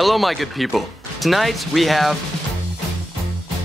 Hello, my good people. Tonight we have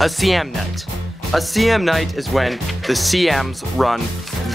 a CM night. A CM night is when the CMs run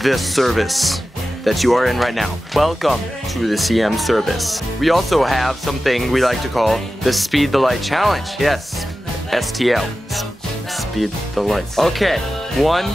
this service that you are in right now. Welcome to the CM service. We also have something we like to call the Speed the Light Challenge. Yes, STL. S speed the lights. Okay, one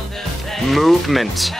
movement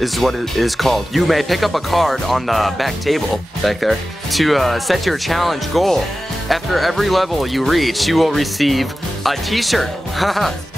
is what it is called. You may pick up a card on the back table, back there, to uh, set your challenge goal. After every level you reach, you will receive a t-shirt.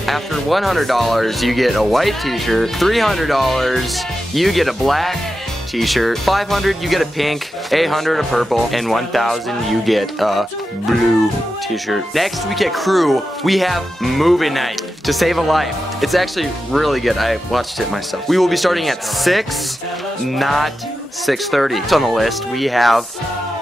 After $100, you get a white t-shirt. $300, you get a black t-shirt. 500 you get a pink, 800 a purple, and 1000 you get a blue t-shirt. Next week at Crew, we have movie night to save a life. It's actually really good. I watched it myself. We will be starting at 6, not 6.30. It's on the list. We have,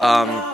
um,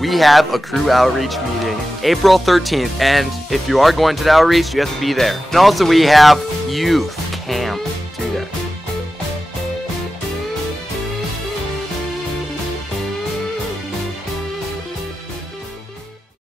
we have a crew outreach meeting April 13th and if you are going to the outreach you have to be there. And also we have youth camp